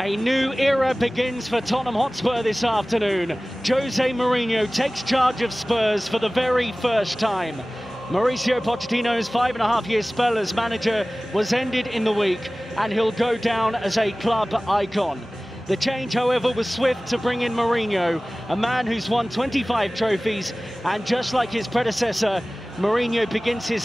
A new era begins for Tottenham Hotspur this afternoon. Jose Mourinho takes charge of Spurs for the very first time. Mauricio Pochettino's five and a half year spell as manager was ended in the week, and he'll go down as a club icon. The change, however, was swift to bring in Mourinho, a man who's won 25 trophies, and just like his predecessor, Mourinho begins his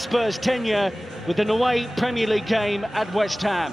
Spurs tenure with an away Premier League game at West Ham.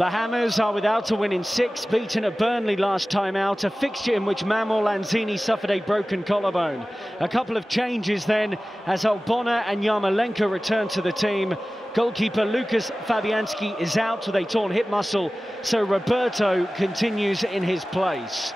The Hammers are without a win in six, beaten at Burnley last time out, a fixture in which Manuel Lanzini suffered a broken collarbone. A couple of changes then as Ogbonna and Yarmolenko return to the team. Goalkeeper Lucas Fabianski is out with a torn hip muscle, so Roberto continues in his place.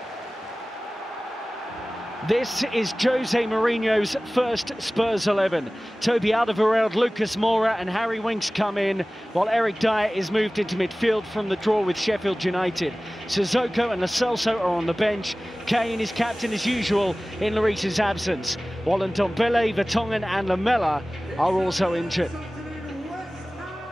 This is Jose Mourinho's first Spurs 11. Toby Alderweireld, Lucas Moura and Harry Winks come in, while Eric Dier is moved into midfield from the draw with Sheffield United. Sissoko and Lo Celso are on the bench. Kane is captain as usual in Lloris's absence, while Ndombele, Vertonghen and Lamela are also injured.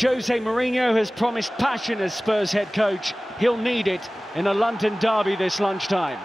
Jose Mourinho has promised passion as Spurs head coach. He'll need it in a London derby this lunchtime.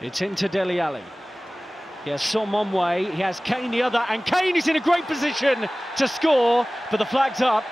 It's into Dele Alli. He has Son one way, he has Kane the other, and Kane is in a great position to score, but the flag's up.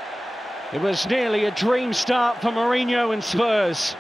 It was nearly a dream start for Mourinho and Spurs.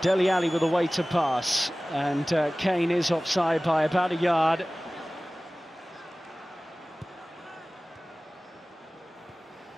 Dele Alli with a way to pass, and uh, Kane is offside by about a yard.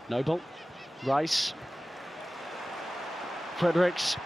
Noble, Rice, Fredericks,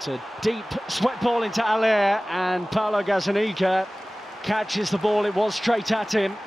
it's a deep sweat ball into Haller and Paolo Gazzaniga catches the ball. It was straight at him.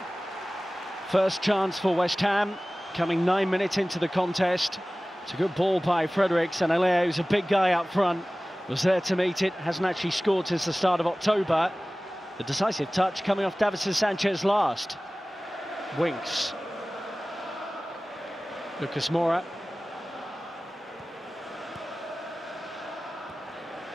First chance for West Ham coming nine minutes into the contest. It's a good ball by Fredericks and Haller, who's a big guy up front, was there to meet it. Hasn't actually scored since the start of October. The decisive touch coming off Davinson Sanchez last. Winks. Lucas Moura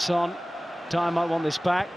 Son, Dier might want this back.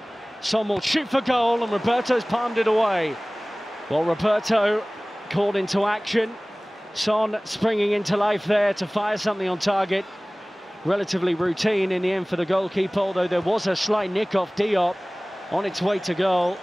Son will shoot for goal and Roberto's palmed it away. Well, Roberto called into action. Son springing into life there to fire something on target. Relatively routine in the end for the goalkeeper, although there was a slight nick off Diop on its way to goal.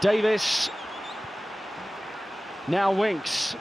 Davis now Winks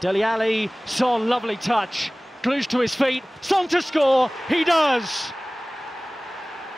Dele Alli, Son, lovely touch. Glues to his feet, Son to score, he does!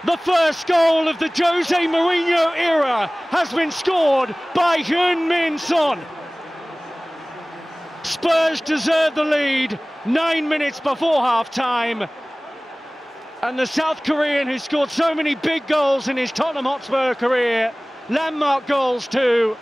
The first goal of the Jose Mourinho era has been scored by Heung-min Son. Spurs deserve the lead nine minutes before half-time. And the South Korean who scored so many big goals in his Tottenham Hotspur career, landmark goals too,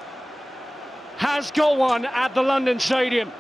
has got one at the London Stadium.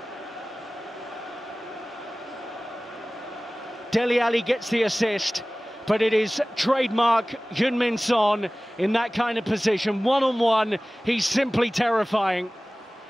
Dele Alli gets the assist, but it is trademark Heung-min Son in that kind of position. One-on-one, -on -one, he's simply terrifying.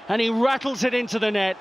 And he rattles it into the net.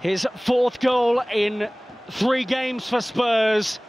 His fourth goal in three games for Spurs.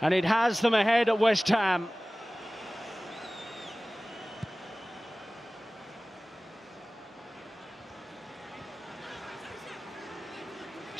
And it has them ahead at West Ham.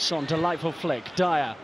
Son, delightful flick. Dier,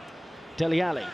Dele Alli.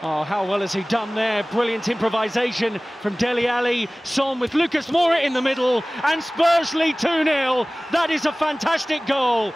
Oh, how well has he done there? Brilliant improvisation from Dele Alli. Son with Lucas Moura in the middle, and Spurs lead 2-0. That is a fantastic goal.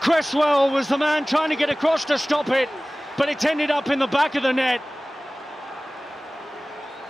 Cresswell was the man trying to get across to stop it, but it ended up in the back of the net.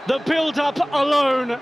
The build-up alone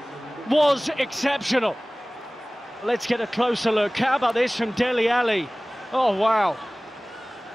was exceptional. Let's get a closer look. How about this from Dele Alli? Oh, wow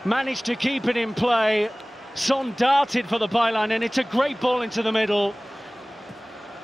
managed to keep it in play. Son darted for the byline, and it's a great ball into the middle.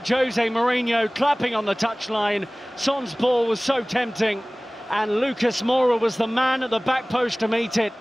Jose Mourinho clapping on the touchline. Son's ball was so tempting, and Lucas Moura was the man at the back post to meet it.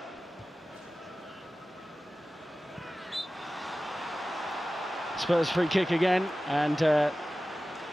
Spurs free kick again, and uh,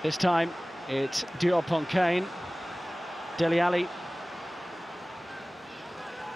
this time it's Diop on Kane. Dele Alli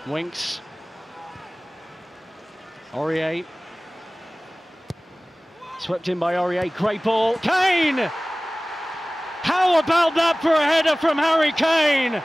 Winks. Aurier. Swept in by Aurier. Great ball. Kane! How about that for a header from Harry Kane?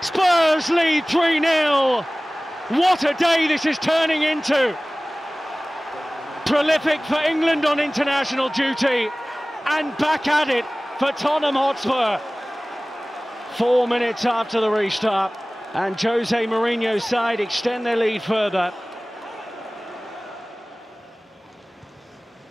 Spurs lead 3 0. What a day this is turning into. Prolific for England on international duty and back at it for Tottenham Hotspur. Four minutes after the restart and Jose Mourinho's side extend their lead further.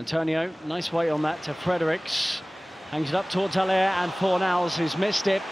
Antonio, nice weight on that to Fredericks. Hangs it up towards Haller and Fornals, who's missed it.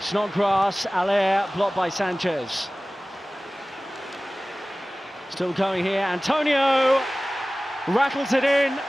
Snodgrass, Haller, blocked by Sanchez. Still going here, Antonio rattles it in,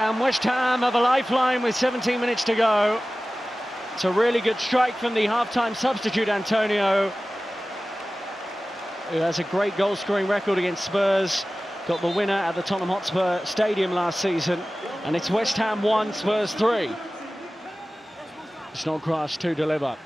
and West Ham have a lifeline with 17 minutes to go. It's a really good strike from the half-time substitute, Antonio, who has a great goal-scoring record against Spurs. Got the winner at the Tottenham Hotspur Stadium last season, and it's West Ham 1, Spurs 3. Snodgrass to deliver.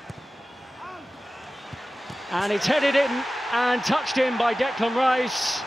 And it's headed in and touched in by Declan Rice.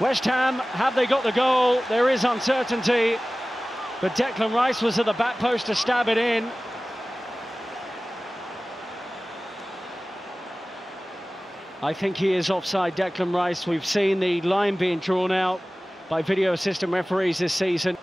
West Ham, have they got the goal? There is uncertainty. But Declan Rice was at the back post to stab it in. I think he is offside, Declan Rice. We've seen the line being drawn out by video assistant referees this season.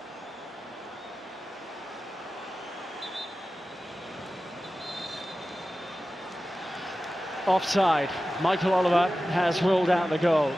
Offside. Michael Oliver has ruled out the goal.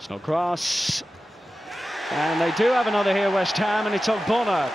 Snodgrass. And they do have another here, West Ham, and it's Ogbonna.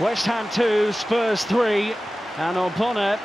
West Ham 2, Spurs 3, and Ogbonna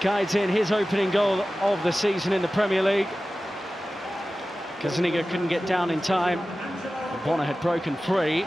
guides in his opening goal of the season in the Premier League. Gazzaniga couldn't get down in time. Ogbonna had broken free.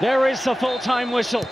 There is the full-time whistle.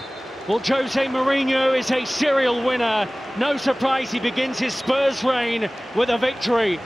Well, Jose Mourinho is a serial winner. No surprise he begins his Spurs reign with a victory.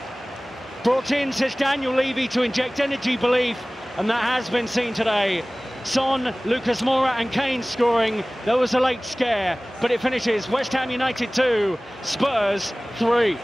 Brought in, says Daniel Levy, to inject energy, belief, and that has been seen today. Son, Lucas Moura and Kane scoring. There was a late scare, but it finishes West Ham United 2, Spurs 3.